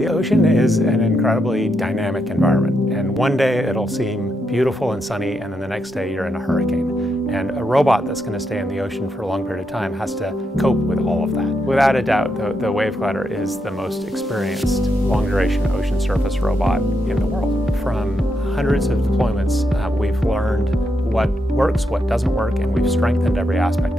The ocean is an incredibly dynamic environment, and one day it'll seem beautiful and sunny, and then the next day you're in a hurricane. And a robot that's going to stay in the ocean for a long period of time has to cope with all of that. Without a doubt, the, the Wave Glider is the most experienced long-duration ocean surface robot in the world. From hundreds of deployments, uh, we've learned what works, what doesn't work, and we've strengthened every aspect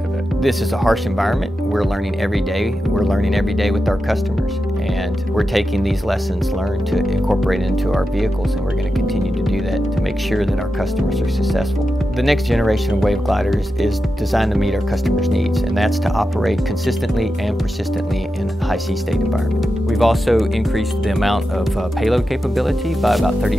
of it. This is a harsh environment. We're learning every day. We're learning every day with our customers. And we're taking these lessons learned to incorporate into our vehicles, and we're going to continue to do that to make sure that our customers are successful. The next generation of Wave Gliders is designed to meet our customers' needs, and that's to operate consistently and persistently in a high sea state environment. We've also increased the amount of uh, payload capability by about 30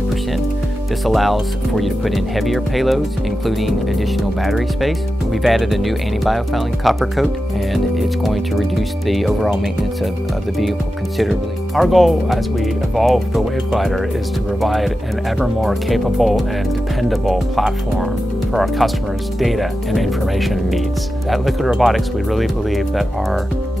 percent. This allows for you to put in heavier payloads, including additional battery space. We've added a new anti-biofouling copper coat, and it's going to reduce the overall maintenance of, of the vehicle considerably. Our goal as we evolve the Wave Glider is to provide an ever more capable and dependable platform for our customers' data and information needs. At Liquid Robotics, we really believe that our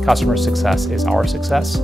customer success is our success,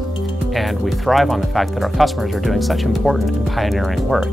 and we thrive on the fact that our customers are doing such important and pioneering work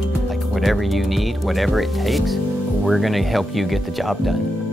whatever you need, whatever it takes, we're going to help you get the job done.